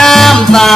น้ำตา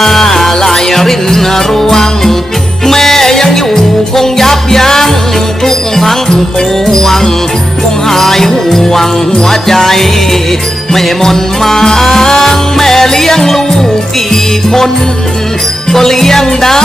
ไหลรินร่วง แม่ยังอยู่คงยับยั้งทุกพังปวง คงหายห่วงหัวใจ ไม่มนมางแม่เลี้ยงลูกกี่คน ก็เลี้ยงได้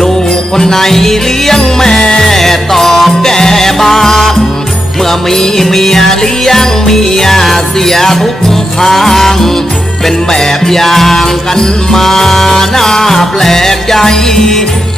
ลูกคนไหนเลี้ยงแม่ตอบแก่บ้าง เมื่อมีเมียเลี้ยงเมีย เสียทุกทาง เป็นแบบอย่างกันมาน่าแปลกใจ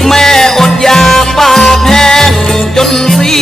แม่อดอยากปากแห้งจนสี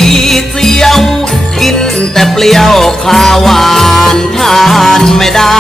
เสียว กินแต่เปรี้ยวข้าวหวานทานไม่ได้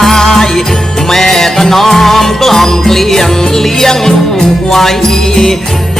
แม่ถนอมกล่อมเกลี้ยงเลี้ยงลูกไว้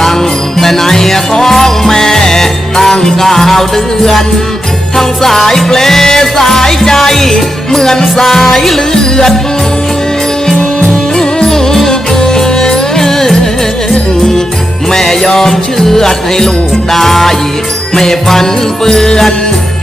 ตั้งแต่ในท้องแม่ตั้งเก้าเดือน ทั้งสายเพลสายใจ เหมือนสายเลือด แม่ยอมเชื่อดให้ลูกได้ ไม่ฝันเปือน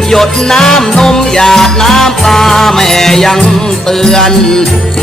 หยดน้ำนมหยาดน้ำตาแม่ยังเตือน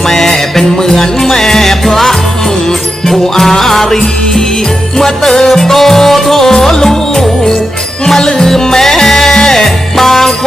แม่เป็นเหมือนแม่พระผู้อารี เมื่อเติบโตโทลู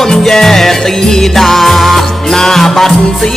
นแย่ตีดา หน้าบัดสี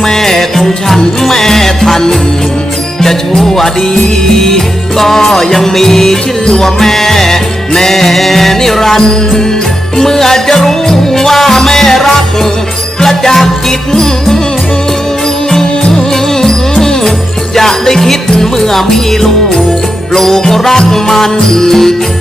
แม่ของฉันแม่ทัน จะชั่วดี ก็ยังมีชื่อว่าแม่ แน่นิรัน เมื่อจะรู้ว่าแม่รักประจักษ์จิต จะได้คิดเมื่อมีลูก ลูกรักมัน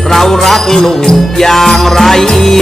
เรารักลูก อย่างไร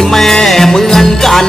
แม่เหมือนกัน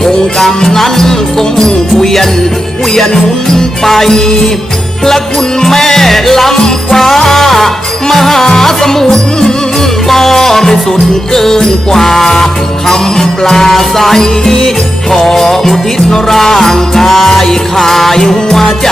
คงกรรมนั้นคงเวียนเวียนหมุนไปและคุณแม่ลำฟ้ามหาสมุทร สุทธิ์เกินกว่าคำปลาใส ขออุทิศร่างกายขายหัวใจ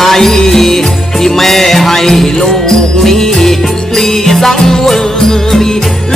ที่แม่ให้ลูกนี้พลีสังเวย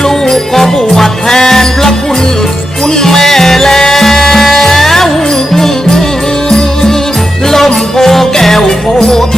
ลูกขอบวชแทนพระคุณ คุณแม่แล้วล่มโพแก้วโพ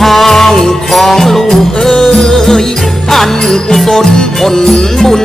ทองของลูกันกุศลผลบุญ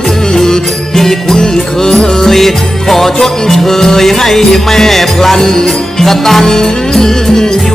ที่คุณเคย ขอชดเชยให้แม่พลันกระตันอยู่